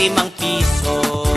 limang piso.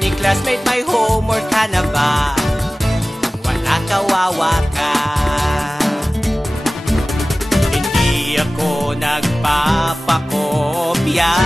morning classmate, may homework ka na ba? Kung wala kawawa ka Hindi ako nagpapakopya.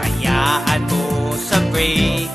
Hayaan mo sa break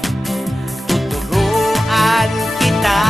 Tuturuan kita.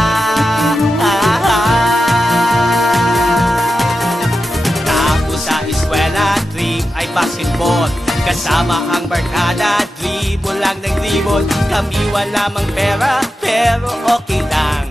Tapos sa eskwela trip ay basketball. Kasama ang barkada, dribo lang ng dribon Kami wala mang pera, pero okay lang.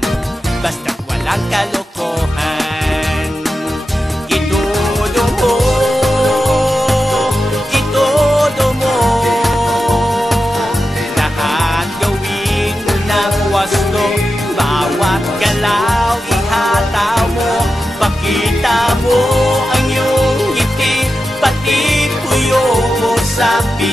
Basta't walang kalok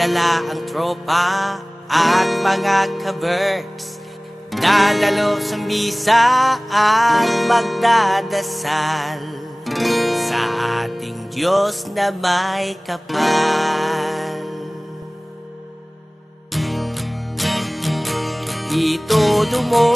dala ang tropa at mga kaberks. Dadalo sa misa at magdadasal. Sa ating Diyos na may kapal. Itodo mo,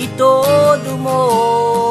itodo mo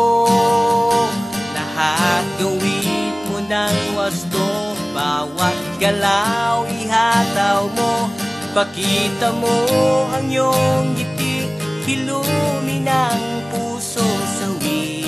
ng wasto. Bawat galaw ihataw mo. Pakita mo ang iyong ngiti. Hilumin ang puso sawi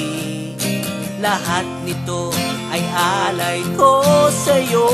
Lahat nito ay alay ko sa'yo.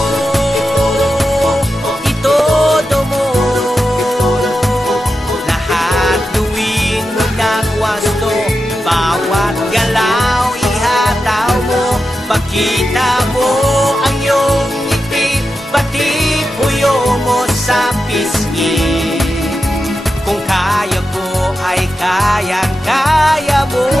e amor.